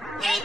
Yeah.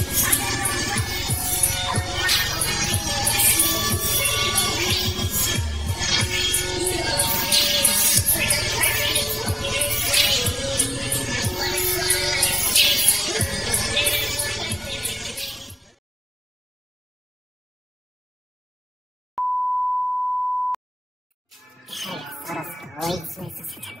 そろそろ追い詰めさせても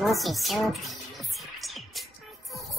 らうもし正体を見せ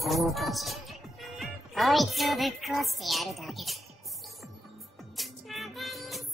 その時こいつをぶっ壊してやるだけ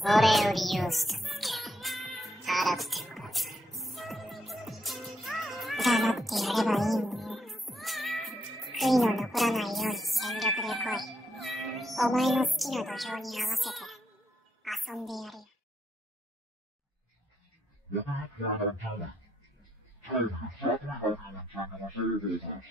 だ俺を利用しただけ払ってもらうぜ黙ってやればいいもの悔いの残らないように全力で来いお前の好きな土俵に合わせて遊んでやるよ What do you plan on doing? Tell me exactly how you intend to resolve all this. I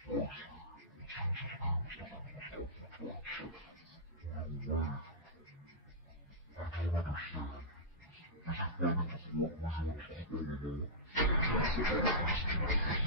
say, it seems his game is defending himself for God's sake. No way. I don't understand. Is he fighting to form Wizard of Football alone?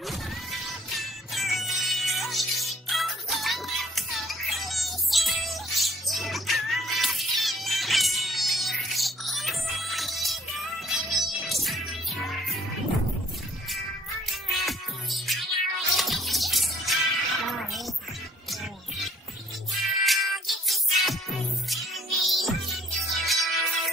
Yeah.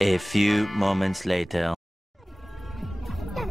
A few moments later. Do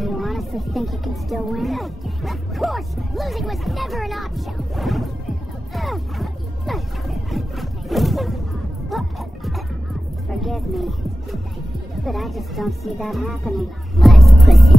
you honestly think you can still win? Of course! Losing was never an option! Forgive me, but I just don't see that happening. Pussy,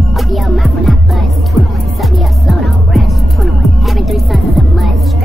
when I bust. 21, suck me up slow, don't rush. 21, having three sons is a must.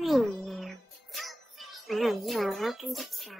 Well, you are welcome to try.